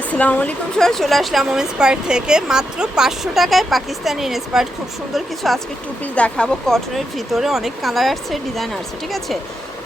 আসসালামু আলাইকুম সবাই, চলে আসলাম ওমেন্স পার্ক থেকে। মাত্র পাঁচশো টাকায় পাকিস্তানি ইন্সপায়ার্ড খুব সুন্দর কিছু আজকে টু পিস দেখাবো। কটনের ভিতরে অনেক কালার আসছে ডিজাইন আসছে, ঠিক আছে?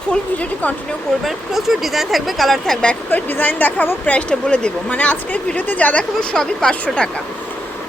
ফুল ভিডিওটি কন্টিনিউ করবেন। প্রচুর ডিজাইন থাকবে কালার থাকবে। এক করে ডিজাইন দেখাবো প্রাইসটা বলে দেবো। মানে আজকের ভিডিওতে যা দেখাবো সবই পাঁচশো টাকা।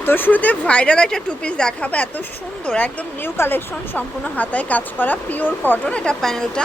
তো শুরুতে ভাইরাল একটা টু পিস দেখাবো। এত সুন্দর, একদম নিউ কালেকশন সম্পূর্ণ হাতায় কাজ করা পিওর কটন এটা প্যানেলটা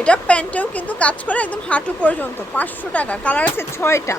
এটা প্যান্টেও কিন্তু কাজ করা একদম হাঁটু পর্যন্ত, পাঁচশো টাকা। কালার আছে ছয়টা।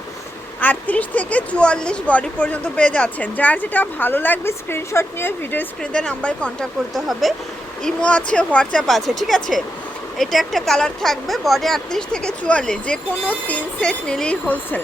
আটত্রিশ থেকে চুয়াল্লিশ বডি পর্যন্ত পেয়ে যাচ্ছেন। যার যেটা ভালো লাগবে স্ক্রিনশট নিয়ে ভিডিও স্ক্রিনের নাম্বারে কন্ট্যাক্ট করতে হবে। ইমো আছে হোয়াটসঅ্যাপ আছে, ঠিক আছে? এটা একটা কালার থাকবে বডি আটত্রিশ থেকে চুয়াল্লিশ। যে কোনো তিন সেট নিলেই হোলসেল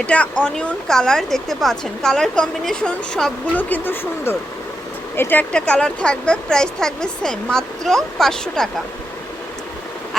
এটা অনিয়ন কালার দেখতে পাচ্ছেন? কালার কম্বিনেশন সবগুলো কিন্তু সুন্দর। এটা একটা কালার থাকবে প্রাইস থাকবে সেম মাত্র পাঁচশো টাকা।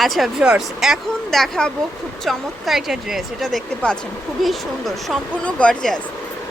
আচ্ছা ভিউয়ার্স এখন দেখাবো খুব চমৎকার একটা ড্রেস এটা দেখতে পাচ্ছেন, খুবই সুন্দর, সম্পূর্ণ গর্জিয়াস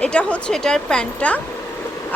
এটা হচ্ছে এটার প্যান্টটা,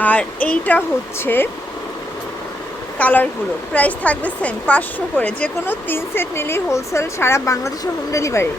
আর এইটা হচ্ছে কালারগুলো প্রাইস থাকবে সেম পাঁচশো করে যে কোনো তিন সেট নিলেই হোলসেল সারা বাংলাদেশে হোম ডেলিভারি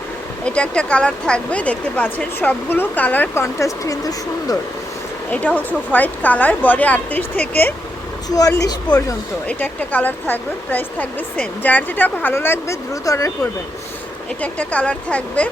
এটা একটা কালার থাকবে, দেখতে পাচ্ছেন, সবগুলো কালার কন্ট্রাস্ট কিন্তু সুন্দর। এটা হচ্ছে হোয়াইট কালার বডি আটত্রিশ থেকে চুয়াল্লিশ পর্যন্ত। এটা একটা কালার থাকবে প্রাইস থাকবে সেম যার যেটা ভালো লাগবে, দ্রুত অর্ডার করবেন। এটা একটা কালার থাকবে।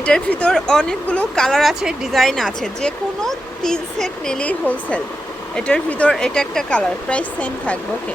এটার ভিতর অনেকগুলো কালার আছে ডিজাইন আছে। যে কোনো তিন সেট নিলেই হোলসেল এটার ভিতর এটা একটা কালার প্রাইস সেম থাকবে ওকে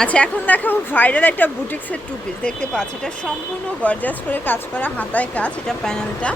আচ্ছা এখন দেখাবো ভাইরাল একটা বুটিক্সের টু পিস দেখতে পাচ্ছি, এটা সম্পূর্ণ গর্জাস করে কাজ করা, হাতায় কাজ, এটা প্যানেলটা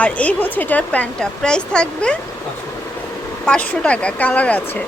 আর এই হচ্ছে এটার প্যান্টটা প্রাইস থাকবে পাঁচশো টাকা, কালার আছে।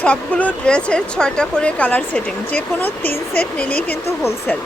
সবগুলো ড্রেসের ছয়টা করে কালার সেটিং যে কোনো তিন সেট নিলেই কিন্তু হোলসেল।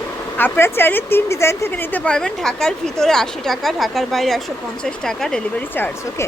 আপনারা চাইলে তিন ডিজাইন থেকে নিতে পারবেন, ঢাকার ভিতরে আশি টাকা, ঢাকার বাইরে একশো পঞ্চাশ টাকা, ডেলিভারি চার্জ, ওকে?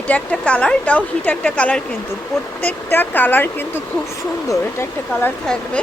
এটা একটা কালার, এটাও হিট একটা কালার কিন্তু। প্রত্যেকটা কালার কিন্তু খুব সুন্দর, এটা একটা কালার থাকবে।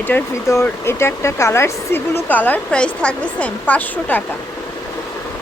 এটার ভিতর, এটা একটা কালার সিগুলো কালার, প্রাইস থাকবে সেম পাঁচশো টাকা।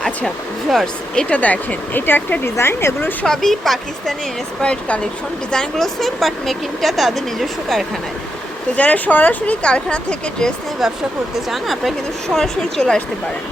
আচ্ছা ভিউয়ার্স এটা দেখেন, এটা একটা ডিজাইন এগুলো সবই পাকিস্তানি ইন্সপায়ার্ড কালেকশন ডিজাইনগুলো সেম বাট মেকিংটা তাদের নিজস্ব কারখানায়। তো যারা সরাসরি কারখানা থেকে ড্রেস নিয়ে ব্যবসা করতে চান, আপনারা কিন্তু সরাসরি চলে আসতে পারেন।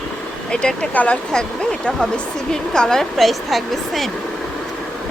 এটা একটা কালার থাকবে, এটা হবে সিভিন কালার প্রাইস থাকবে সেম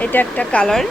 এটা একটা কালার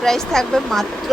প্রাইস থাকবে মাত্র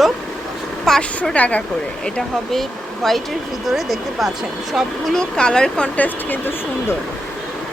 পাঁচশো টাকা করে। এটা হবে হোয়াইটের ভিতরে, দেখতে পাচ্ছেন। সবগুলো কালার কন্ট্রাস্ট কিন্তু সুন্দর।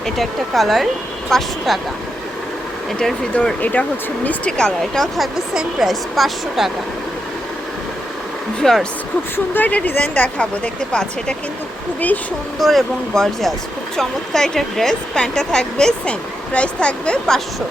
এটা একটা কালার পাঁচশো টাকা। এটার ভিতর এটা হচ্ছে মিষ্টি কালার, এটাও থাকবে সেম প্রাইস পাঁচশো টাকা। ভিউয়ার্স খুব সুন্দর একটা ডিজাইন দেখাবো, দেখতে পাচ্ছি। এটা কিন্তু খুবই সুন্দর এবং গর্জাস খুব চমৎকার এটা ড্রেস প্যান্টটা থাকবে সেম প্রাইস থাকবে পাঁচশো।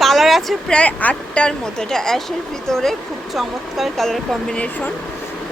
কালার আছে প্রায় আটটার মতো, এটা অ্যাশের ভিতরে, খুব চমৎকার কালার কম্বিনেশন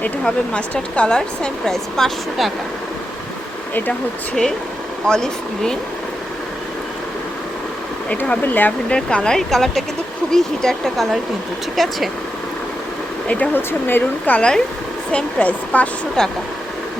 এটা হবে মাস্টার্ড কালার সেম প্রাইস পাঁচশো টাকা। এটা হচ্ছে অলিভ গ্রিন এটা হবে ল্যাভেন্ডার কালার। এই কালারটা কিন্তু খুবই হিট একটা কালার কিন্তু, ঠিক আছে? এটা হচ্ছে মেরুন কালার সেম প্রাইস পাঁচশো টাকা।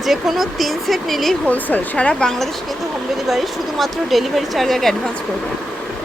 যে কোনো তিন সেট নিলেই হোলসেল সারা বাংলাদেশ কিন্তু হোম ডেলিভারি শুধুমাত্র ডেলিভারি চার্জ আগে অ্যাডভান্স করবে।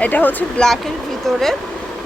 এটা হচ্ছে ব্ল্যাকের ভিতরে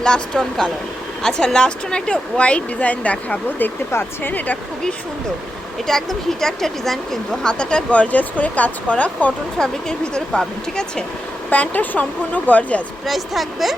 লাস্টন কালার আচ্ছা লাস্টন একটা হোয়াইট ডিজাইন দেখাবো, দেখতে পাচ্ছেন? এটা খুবই সুন্দর। এটা একদম হিট একটা ডিজাইন কিন্তু। হাতাটা গর্জাস করে কাজ করা কটন ফ্যাব্রিকের ভিতরে পাবেন, ঠিক আছে? প্যান্টটা সম্পূর্ণ গর্জাস প্রাইস থাকবে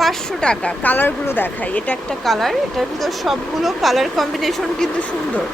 পাঁচশো টাকা। কালারগুলো দেখায় এটা একটা কালার এটার ভিতর সবগুলো কালার কম্বিনেশন কিন্তু সুন্দর।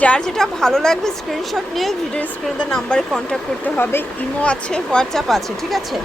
যার যেটা ভালো লাগবে স্ক্রিনশট নিয়ে ভিডিও স্ক্রিনে নাম্বারে কন্ট্যাক্ট করতে হবে। ইমো আছে হোয়াটসঅ্যাপ আছে, ঠিক আছে?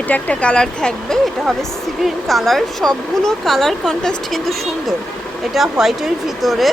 এটা একটা কালার থাকবে। এটা হবে সিগ্রিন কালার সবগুলো কালার কন্ট্রাস্ট কিন্তু সুন্দর। এটা হোয়াইটের ভিতরে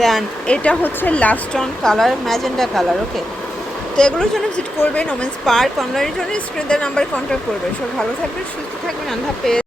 দেন এটা হচ্ছে last one colour magenta colour okay তো এগুলোর জন্য ভিজিট করবেন ওমেন্স পার্ক অনলাইনের জন্য স্ক্রিন স্ক্রিনের নাম্বারে কন্ট্যাক্ট করবেন। সব ভালো থাকবেন, সুস্থ থাকবেন আন্ধা পেয়ে